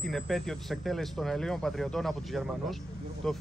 την επέτειο της εκτέλεσης των Ελλήνων πατριωτών από τους Γερμανούς το,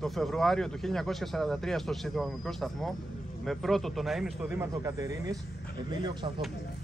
το Φεβρουάριο του 1943 στο Συνδρομικό Σταθμό με πρώτο τον αείμνηστο Δήμαρχο Κατερίνης Εμίλιο Ξανθόπουλο.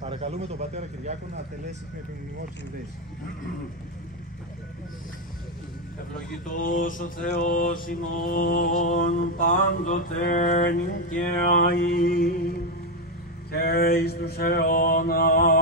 Παρακαλούμε τον πατέρα Κυριάκο να τελέσει την επιμνημόνηση συνδέση. Ευλογητός ο Θεός ημών πάντοτε νυν και αεί και εις τους αιώνας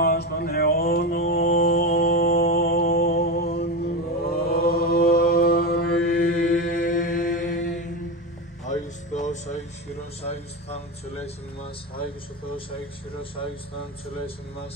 Άγιος Θεός, Άγιος Χειρός, Άγιος θάνατος ελέησεν μας. Άγιος ο Θεός, Άγιος Χειρός, Άγιος θάνατος ελέησεν μας.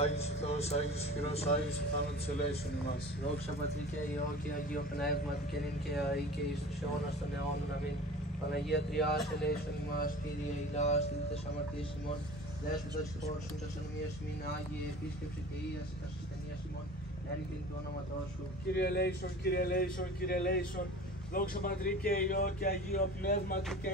Άγιος ο Θεός, Άγιος Χειρός, Άγιος θάνατος ελέησεν μας. Δόξα Πατρί και Υιό και Αγίο Πνεύματι και νυν και αεί και εις τους αιώνας των αιώνων. Αμήν. Παναγία Τριάς ελέησον ημάς, Κύριε Ηλάς, τίτες αμαρτίες ημών, δέσποτα της χώρας σου, τας ανομίας ημίν, Άγιε, επίσκεψη και ίαση, τας ασθενείας ημών, ένικην του όνοματός σου. Κύριε Λέησον, Κύριε Λέησον, Κύριε Λέησον, δόξα Πατρί και Υιό και Αγίο Πνεύματι και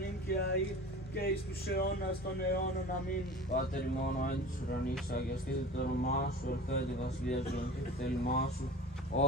νυν και αεί και εις τους αιώνας των αιώνων. Αμήν. Πάτερ ημών ο εν της ουρανής, αγιαστείτε το όνομά σου, ορθέ τη βασιλεία σου, και το θέλημά σου,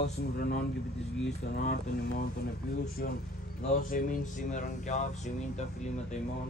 όσοι ουρανών και επί της γης των άρτων ημών των επιούσιων, δώσε ημίν σήμερον και άφησε ημίν τα φιλήματα ημών,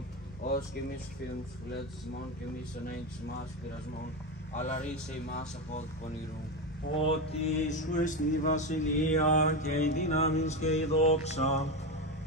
ως και εμείς τους φίλους τους φιλέτες ημών και εμείς ανέγγις ημάς πειρασμών, αλλά ρίσε ημάς από του πονηρού. Ότι σου εστί η βασιλεία και η δύναμη και η δόξα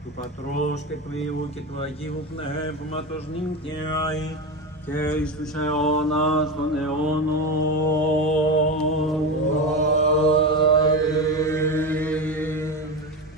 του Πατρός και του Υιού και του Αγίου Πνεύματος νυν και αεί και εις τους αιώνας των αιώνων.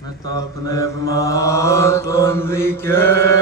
Με τα πνεύματων δικαίων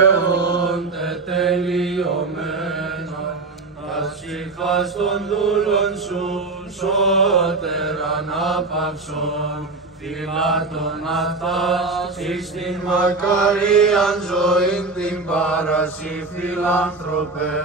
σώτεραν άπαυσον φυλάτων αυτάς εις την μακαρίαν ζωήν την παρασύ φιλάνθρωπε.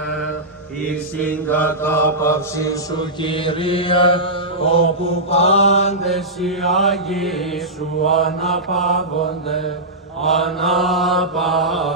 Εις την κατάπαυση σου Κύριε όπου πάντες οι Άγιοι σου αναπαύονται αναπαύσον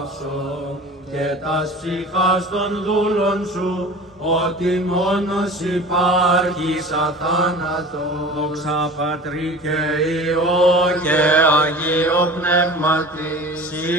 και τας ψυχάς των δούλων σου ότι μόνος υπάρχει σαν θάνατος. Δόξα Πατρί και Υιό και Αγίο Πνεύματι, Συ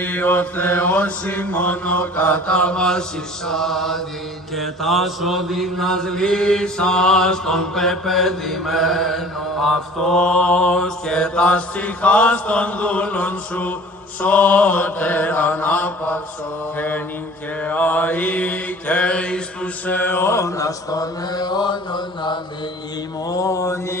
ο Θεός ημώνο κατά βάσης άδει. Και τας οδύνας λύσας των πεπαιδημένο. Αυτός και τας ψυχάς των δούλων σου σώτερ ανάπαυσο και νυν και αεί και εις τους αιώνας των αιώνων αμήν ημών η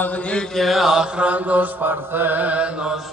αγνή και αχράντος παρθένος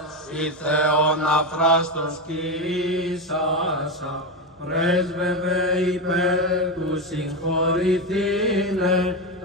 η Θεόν αφράστος Κυρίσασα πρέσβευε υπέρ του συγχωρηθήνε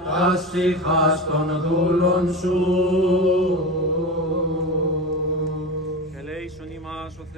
τας ψυχάς των δούλων σου.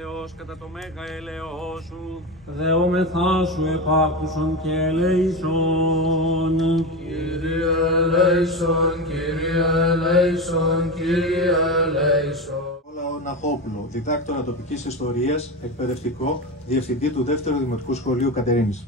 Θεός κατά το μέγα ελαιό σου. Δεόμεθά σου επάκουσον και ελέησον. Κύριε ελέησον, Κύριε ελέησον, Κύριε ελέησον. Νικόλαο Ναχόπουλο, διδάκτορα τοπικής ιστορίας, εκπαιδευτικό, διευθυντή του δεύτερου Δημοτικού Σχολείου Κατερίνης.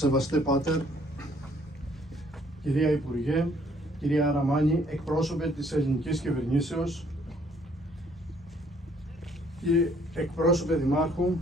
Σεβαστέ Πάτερ, κυρία Υπουργέ, κυρία Ραμάνη, εκπρόσωπε της ελληνικής κυβερνήσεως, κύριε εκπρόσωπε Δημάρχου,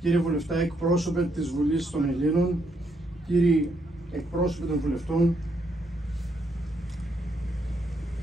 κύριε Βουλευτά, εκπρόσωπε της Βουλής των Ελλήνων, κύριοι εκπρόσωποι των βουλευτών,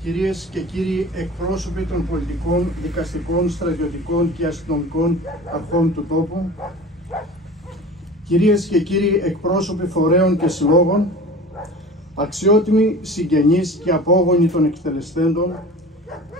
κυρίες και κύριοι εκπρόσωποι των πολιτικών, δικαστικών, στρατιωτικών και αστυνομικών αρχών του τόπου, Κυρίες και κύριοι εκπρόσωποι φορέων και συλλόγων, αξιότιμοι συγγενείς και απόγονοι των εκτελεστέντων,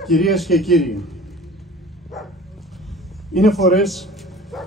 κυρίες και κύριοι. Είναι φορές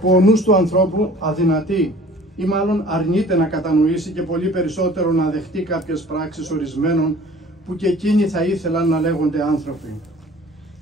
που ο νους του ανθρώπου αδυνατεί ή μάλλον αρνείται να κατανοήσει και πολύ περισσότερο να δεχτεί κάποιες πράξεις ορισμένων που και εκείνοι θα ήθελαν να λέγονται άνθρωποι.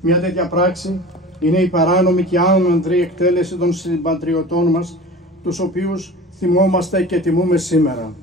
Μια τέτοια πράξη είναι η παράνομη και άμαντρη εκτέλεση των συμπατριωτών μας, τους οποίους θυμόμαστε και τιμούμε σήμερα.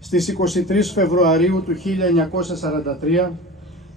στις 23 Φεβρουαρίου του 1943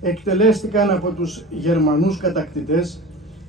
εκτελέστηκαν από τους Γερμανούς κατακτητές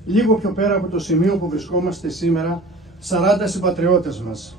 λίγο πιο πέρα από το σημείο που βρισκόμαστε σήμερα 40 συμπατριώτες μας,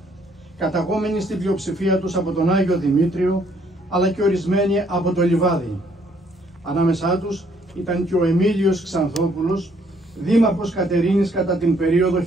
καταγόμενοι στην πλειοψηφία τους από τον Άγιο Δημήτριο, αλλά και ορισμένοι από το Λιβάδι. Ανάμεσά τους ήταν και ο Εμίλιος Ξανθόπουλος, δήμαρχος Κατερίνης κατά την περίοδο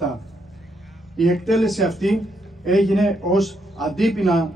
1933-1937. Η εκτέλεση αυτή έγινε ως αντίπεινα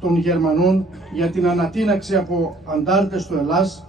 των Γερμανών για την ανατείναξη από αντάρτες του Ελλάς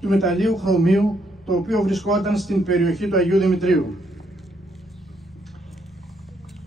του μεταλλίου χρωμίου το οποίο βρισκόταν στην περιοχή του Αγίου Δημητρίου.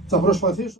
Θα προσπαθήσω...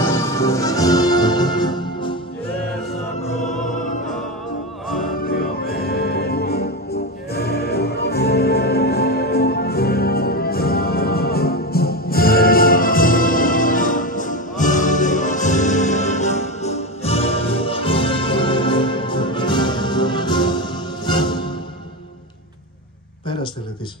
τελετής.